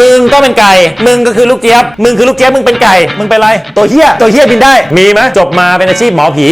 มึงก็เป็นไก่ มึงก็คือลูกเจี๊ยบ มึงคือลูกเจี๊ยบ มึงเป็นไก่ มึงเป็นอะไร ตัวเฮี้ยตัวเฮี้ยบินได้ มีไหมจบมาเป็นอาชีพหมอผี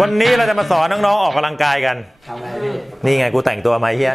วันนี้เราจะมาสอนน้องๆออกกำลังกายกันทำไงพี่นี่ไงกูแต่งตัวมาเฮีย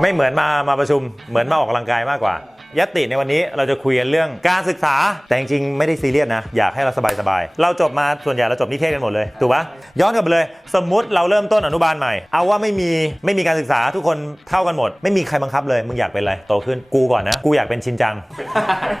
ไม่เหมือนมามาประชุม เหมือนมาออกกำลังกายมากกว่า ยติในวันนี้เราจะคุยกันเรื่องการศึกษาแต่จริงๆไม่ได้ซีเรียสนะ อยากให้เราสบายๆ เราจบมาส่วนใหญ่เราจบนิเทศกันหมดเลยถูกปะย้อนกลับไปเลย สมมุติเราเริ่มต้นอนุบาลใหม่ เอาว่าไม่มีไม่มีการศึกษาทุกคนเท่ากันหมด ไม่มีใครบังคับเลยมึงอยากเป็นอะไรโตขึ้นกูก่อนนะ กูอยากเป็นชินจัง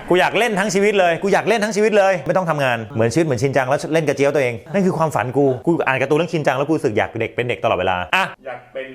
กูอยากเล่นทั้งชีวิตเลย กูอยากเล่นทั้งชีวิตเลย ไม่ต้องทำงานเหมือนชีวิตเหมือนชินจังแล้วเล่นกระเจียวตัวเองนั่นคือความฝันกูกูอ่านการ์ตูนเรื่องชินจังแล้วกูรู้สึกอยากเด็กเป็นเด็กตลอดเวลาอะอยากเป็น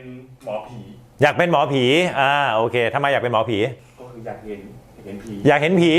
หมอผี อยากเป็นหมอผีอ่าโอเคทำไมอยากเป็นหมอผีก็ คืออยากเห็น เห็นผีอยากเห็นผี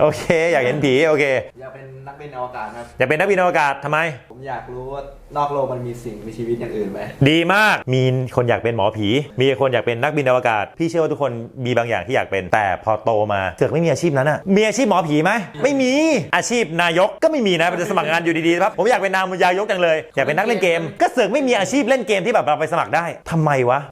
โอเค อยากเห็นผี โอเค อยากเป็นนักบินอวกาศครับ อยากเป็นนักบินอวกาศทำไม ผมอยากรู้ว่านอกโลกมันมีสิ่งมีชีวิตอย่างอื่นไหม ดีมาก มีคนอยากเป็นหมอผี มีคนอยากเป็นนักบินอวกาศ พี่เชื่อว่าทุกคนมีบางอย่างที่อยากเป็น แต่พอโตมาเสือกไม่มีอาชีพนั้นอะมีอาชีพหมอผีไหม ไม่มี อาชีพนายกก็ไม่มีนะเป็นสมัครงานอยู่ดีๆครับ ผมอยากเป็นนายกจังเลย อยากเป็นนักเล่นเกม ก็เสือกไม่มีอาชีพเล่นเกมที่แบบเราไปสมัครได้ทำไมวะ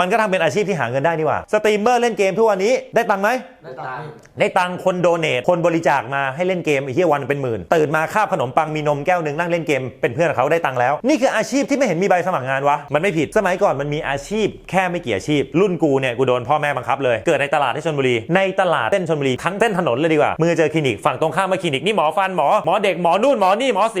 มันก็ทำเป็นอาชีพที่หาเงินได้นี่หว่า สตรีมเมอร์เล่นเกมทุกวันนี้ได้ตังค์ไหมได้ตังค์ได้ตังคนโดเนทคนบริจาคมาให้เล่นเกมไอ้เฮียวันเป็นหมื่น ตื่นมาคาบขนมปังมีนมแก้วหนึ่งนั่งเล่นเกมเป็นเพื่อนเขาได้ตังแล้ว นี่คืออาชีพที่ไม่เห็นมีใบสมัครงานวะมันไม่ผิดสมัยก่อนมันมีอาชีพแค่ไม่กี่อาชีพ รุ่นกูเนี่ยกูโดนพ่อแม่บังคับเลยเกิดในตลาดที่ชลบุรีในตลาดเส้นชลบุรีทั้งเส้นถนนเลยดีกว่ามือเจอคลินิกฝั่งตรงข้ามมาคลินิกนี่หมอฟันหมอหมอเด็กหมอนู่นหมอนี่หมอสิ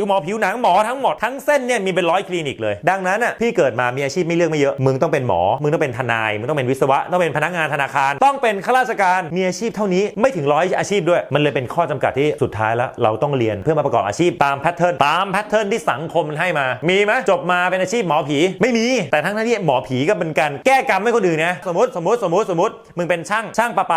วหมอผิวหนังหมอทั้งหมดทั้งเส้นเนี่ยมีเป็นร้อยคลินิกเลย ดังนั้นอะพี่เกิดมามีอาชีพไม่เลือกไม่เยอะมึงต้องเป็นหมอมึงต้องเป็นทนายมึงต้องเป็นวิศวะต้องเป็นพนักงานธนาคาร ต้องเป็นข้าราชการมีอาชีพเท่านี้ไม่ถึงร้อยอาชีพด้วย มันเลยเป็นข้อจำกัดที่สุดท้ายแล้ว เราต้องเรียนเพื่อมาประกอบอาชีพตามแพทเทิร์นตามแพทเทิร์นที่สังคมมันให้มา มีไหมจบมาเป็นอาชีพหมอผีไม่มี แต่ทั้งที่หมอผีก็เป็นการแก้กรรมให้คนอื่นนะสมมติสมมติสมมติสมมติมึงเป็นช่างช่างประป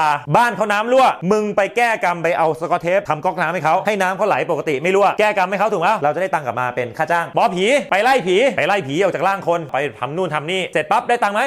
า บ้านเขาน้ำรั่ว มึงไปแก้กรรมไปเอาสกอตเทปทำก๊อกน้ำให้เขาให้น้ำเขาไหลปกติไม่รั่วแก้กรรมให้เขาถูกไหมเราจะได้ตังค์กลับมาเป็นค่าจ้างหมอผีไปไล่ผีไปไล่ผีออกจากร่างคนไปทำนู่นทำนี่เสร็จปั๊บได้ตังค์ไหม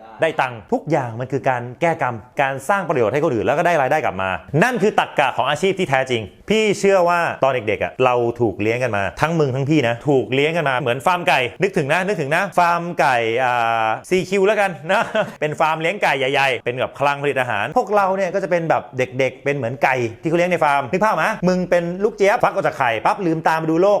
ได้ตังค์ทุกอย่างมันคือการแก้กรรม การสร้างประโยชน์ให้คนอื่นแล้วก็ได้รายได้กลับมา นั่นคือตรรกกะของอาชีพที่แท้จริง พี่เชื่อว่าตอนเด็กๆอะเราถูกเลี้ยงกันมา ทั้งมึงทั้งพี่นะถูกเลี้ยงกันมาเหมือนฟาร์มไก่ นึกถึงนะนึกถึงนะ ฟาร์มไก่อ่าซีคิวแล้วกันนะเป็นฟาร์มเลี้ยงไก่ใหญ่ๆ เป็นแบบคลังผลิตอาหาร พวกเราเนี่ยก็จะเป็นแบบเด็กๆ เป็นเหมือนไก่ที่เขาเลี้ยงในฟาร์มนึกภาพไหมมึงเป็นลูกเจี๊ยบฟักออกจากไข่ปั๊บลืมตามาดูโลก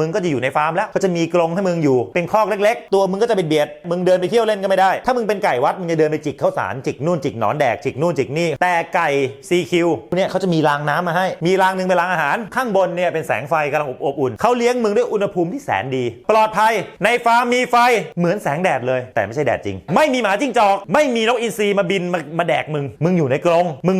มึงก็จะอยู่ในฟาร์มแล้วก็จะมีกรงให้มึงอยู่เป็นคอกเล็ก ๆ ตัวมึงก็จะเป็นเบียดมึงเดินไปเที่ยวเล่นก็ไม่ได้ ถ้ามึงเป็นไก่วัดมึงจะเดินไปจิกข้าวสารจิกนู่นจิกหนอนแดกจิกนู่นจิกนี่ แต่ไก่ CQ เนี่ยเขาจะมีรางน้ำมาให้ มีรางหนึ่งเป็นรางอาหาร ข้างบนเนี่ยเป็นแสงไฟกำลังอบอุ่นเขาเลี้ยงมึงด้วยอุณหภูมิที่แสนดี ปลอดภัยในฟาร์มมีไฟเหมือนแสงแดดเลย แต่ไม่ใช่แดดจริง ไม่มีหมาจิ้งจอก ไม่มีนกอินทรีมาบินมามาแดกมึง มึงอยู่ในกรงมึง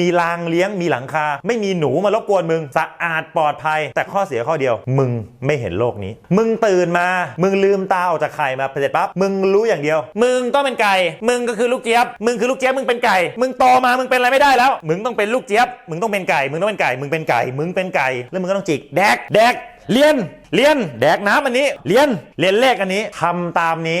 มีรางเลี้ยงมีหลังคา ไม่มีหนูมารบกวนมึงสะอาดปลอดภัย แต่ข้อเสียข้อเดียว มึงไม่เห็นโลกนี้ มึงตื่นมา มึงลืมตาออกจากไข่มาเสร็จปั๊บมึงรู้อย่างเดียว มึงต้องเป็นไก่มึงก็คือลูกเจี๊ยบ มึงคือลูกเจี๊ยบ มึงเป็นไก่ มึงโตมา มึงเป็นอะไรไม่ได้แล้ว มึงต้องเป็นลูกเจี๊ยบ มึงต้องเป็นไก่ มึงต้องเป็นไก่ มึงเป็นไก่ มึงเป็นไก่ แล้วมึงก็ต้องจิก แดก แดก เรียนเรียนแดกน้ำอันนี้ เรียนเรียนเลขอันนี้ทำตามนี้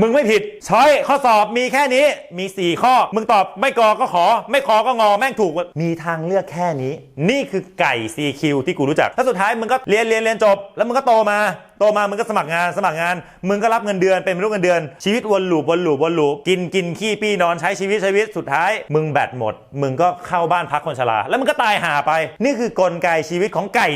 มึงไม่ผิดช้อยข้อสอบมีแค่นี้มี 4 ข้อ มึงตอบไม่กอก็ขอ ไม่ขอก็งอแม่งถูก มีทางเลือกแค่นี้ นี่คือไก่ CQ ที่กูรู้จักแล้วสุดท้ายมึงก็เรียนเรียนเรียนจบ แล้วมึงก็โตมา โตมามึงก็สมัครงานสมัครงาน มึงก็รับเงินเดือนเป็นรู้เงินเดือน ชีวิตวนลูปวนลูปวนลูปกินกินขี้ปี้นอนใช้ชีวิตช้ชีวิตสุดท้าย มึงแบตหมด มึงก็เข้าบ้านพักคนชราแล้วมึงก็ตายหาไป นี่คือกลไกชีวิตของไก่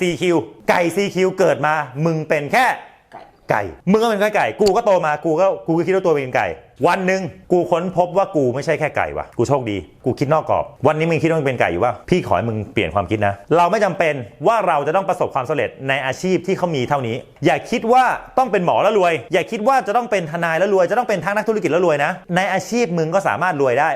CQ ไก่ CQ เกิดมา มึงเป็นแค่ไก่ไก่ มึงก็เป็นแค่ไก่ กูก็โตมา กูก็ กูก็คิดว่าตัวเป็นไก่ วันหนึ่งกูค้นพบว่ากูไม่ใช่แค่ไก่ว่ะ กูโชคดี กูคิดนอกกรอบ วันนี้มึงคิดว่ามึงเป็นไก่อยู่ว่าพี่ขอให้มึงเปลี่ยนความคิดนะ เราไม่จำเป็นว่าเราจะต้องประสบความสำเร็จในอาชีพที่เขามีเท่านี้ อย่าคิดว่าต้องเป็นหมอแล้วรวย อย่าคิดว่าจะต้องเป็นทนายแล้วรวย จะต้องเป็นทางนักธุรกิจแล้วรวยนะ ในอาชีพมึงก็สามารถรวยได้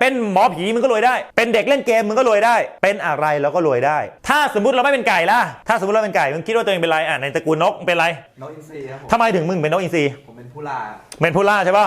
เป็นหมอผีมึงก็รวยได้ เป็นเด็กเล่นเกมมึงก็รวยได้ เป็นอะไรแล้วก็รวยได้ ถ้าสมมติเราไม่เป็นไก่ล่ะ ถ้าสมมติเราเป็นไก่มึงคิดว่าตัวเองเป็นอะไรอะในตระกูลนกเป็นอะไรนกอินทรีครับผมทำไมถึงมึงเป็นนกอินทรีผมเป็นผู้ล่าเป็นผู้ล่าใช่ป่ะ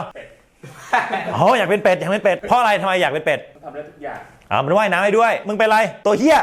อ๋ออยากเป็นเป็ดอยากเป็นเป็ดเพราะอะไรทำไมอยากเป็นเป็ดทำได้ทุกอย่างอ่ามันว่ายน้ำให้ด้วย มึงเป็นอะไร ตัวเฮี้ย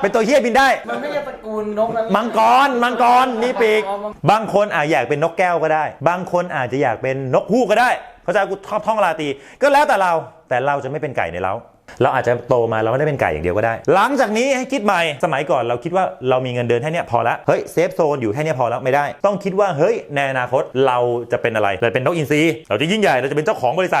เป็นตัวเฮี้ยบินได้ มันไม่ใช่ตระกูลนกนะมังกร มังกร มีปีก บางคนอาจอยากเป็นนกแก้วก็ได้ บางคนอาจจะอยากเป็นนกฮูกก็ได้ เขาใจะกูชอบท่องลาตรีก็แล้วแต่เรา แต่เราจะไม่เป็นไก่ในเล้า เราอาจจะโตมาเราไม่ได้เป็นไก่อย่างเดียวก็ได้ หลังจากนี้ให้คิดใหม่ สมัยก่อนเราคิดว่าเรามีเงินเดือนแค่เนี้ยพอละ เฮ้ยเซฟโซนอยู่แค่เนี้ยพอแล้วไม่ได้ ต้องคิดว่าเฮ้ยในอนาคตเราจะเป็นอะไรเราเป็นนกอินทรีเราจะยิ่งใหญ่เราจะเป็นเจ้าของบริษั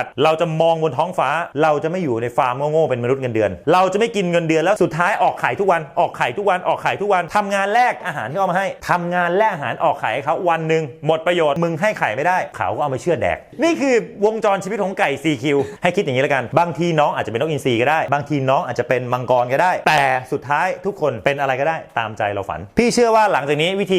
ท เราจะมองบนท้องฟ้า เราจะไม่อยู่ในฟาร์มโง่ๆเป็นมนุษย์เงินเดือน เราจะไม่กินเงินเดือนแล้วสุดท้ายออกไข่ทุกวันออกไข่ทุกวันออกไข่ทุกวันทำงานแลกอาหารที่เอามาให้ทำงานแลกอาหารออกไข่ให้เขาวันหนึ่งหมดประโยชน์มึงให้ไข่ไม่ได้เขาก็เอามาเชื่อดแดก นี่คือวงจรชีวิตของไก่ CQ ให้คิดอย่างนี้แล้วกัน บางทีน้องอาจจะเป็นนกอินทรีก็ได้ บางทีน้องอาจจะเป็นมังกรก็ได้ แต่สุดท้ายทุกคนเป็นอะไรก็ได้ตามใจเราฝัน พี่เชื่อว่าหลังจากนี้วิธี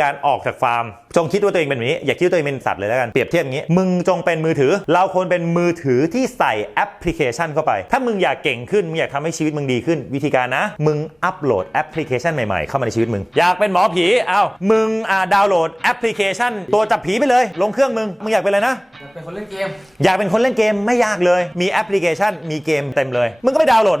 การออกจากฟาร์มจงคิดว่าตัวเองเป็นแบบนี้ อย่าคิดว่าตัวเองเป็นสัตว์เลยแล้วกัน เปรียบเทียบอย่างนี้ มึงจงเป็นมือถือ เราควรเป็นมือถือที่ใส่แอปพลิเคชันเข้าไป ถ้ามึงอยากเก่งขึ้น มึงอยากทำให้ชีวิตมึงดีขึ้น วิธีการนะ มึงอัปโหลดแอปพลิเคชันใหม่ๆ เข้ามาในชีวิตมึง อยากเป็นหมอผี เอ้ามึงอ่าดาวน์โหลดแอปพลิเคชัน ตัวจับผีไปเลย ลงเครื่องมึง มึงอยากเป็นอะไรนะเป็นคนเล่นเกม อยากเป็นคนเล่นเกมไม่ยากเลย มีแอปพลิเคชัน มีเกมเต็มเลย มึงก็ไปดาวน์โหลด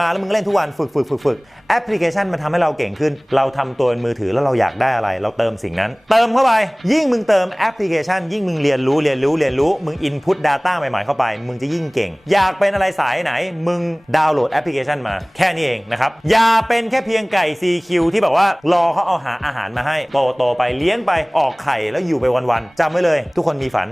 มาแล้วมึงก็เล่นทุกวันฝึกฝึกฝึกฝึกแอปพลิเคชันมันทำให้เราเก่งขึ้น เราทำตัวเป็นมือถือแล้วเราอยากได้อะไร เราเติมสิ่งนั้น เติมเข้าไป ยิ่งมึงเติมแอปพลิเคชัน ยิ่งมึงเรียนรู้เรียนรู้เรียนรู้ มึงอินพุต Data ใหม่ๆเข้าไป มึงจะยิ่งเก่ง อยากเป็นอะไรสายไหน มึงดาวน์โหลดแอปพลิเคชันมา แค่นี้เองนะครับ อย่าเป็นแค่เพียงไก่ CQ ที่แบบว่ารอเขาเอาหาอาหารมาให้โตโตๆไปเลี้ยงไปออกไข่แล้วอยู่ไปวันๆจำไว้เลย ทุกคนมีฝัน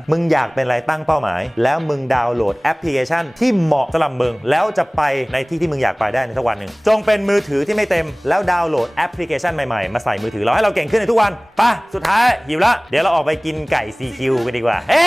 มึงอยากเป็นอะไรตั้งเป้าหมาย แล้วมึงดาวน์โหลดแอปพลิเคชัน ที่เหมาะสำหรับมึงแล้วจะไปในที่ที่มึงอยากไปได้ในสักวันหนึ่งจงเป็นมือถือที่ไม่เต็มแล้วดาวน์โหลดแอปพลิเคชันใหม่ๆ มาใส่มือถือเราให้เราเก่งขึ้นในทุกวันไปะสุดท้ายหิวละเดี๋ยวเราออกไปกินไก่ซีคิวกันดีกว่าเฮ้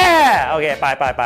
โอเคไปไปไป